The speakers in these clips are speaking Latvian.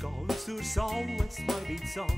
kā visur saules maidīt sāk.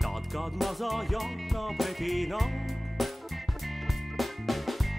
Tad, kad mazā jānā pretī nāk,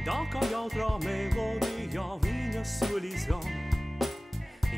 tā kā jautrā melodijā viņa soļīs gāk,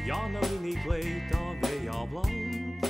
Jāna viņa kleitā vējā blant.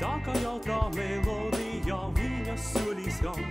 Tā kā jautrā melodijā viņa soļīs gāk,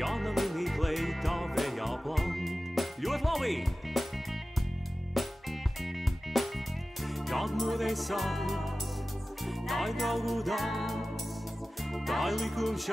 Jāna viņa kleitā vējā blant. Ļoti labi! Mūdei sauc, tā ir draugu daudz, tā ir likums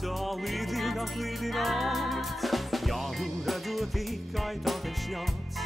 tā līdzināt, līdzināt. Jā, nu redzot tikai tāda šņāts,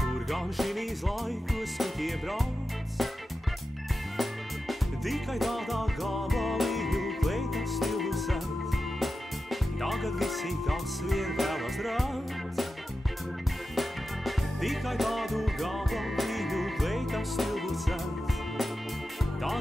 kur gan šīs laikos tie brauc. Tikai tādā gabaliņu kleitas stilu sēdz, tagad visi kas vien vēlas rādz.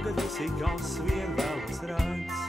Tagad visi kas vien vēlas rādz.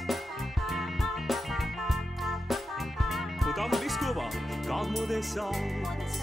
Un tā nu viss kopā, kad mūdē sauc,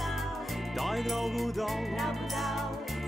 tā ir draugu daudz,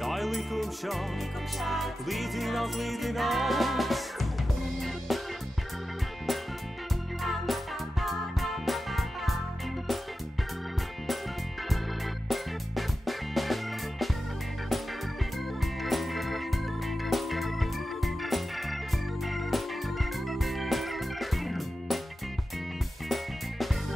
tā ir likums šāds, līdzinās, līdzinās.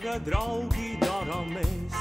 Tagad draugi darām mēs?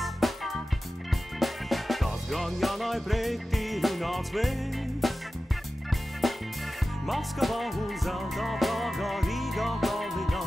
Kas gan jānai pretī runāts mēs? Maskavā un zeltā Prāgā, Rīgā, Tallinā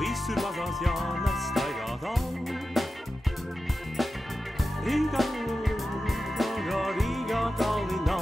Visur mazās Jānas staigā tā Rīgā, Prāgā, Rīgā, Tallinā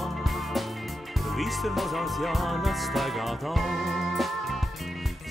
Visur mazās Jānas staigā tā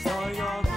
Staigā tā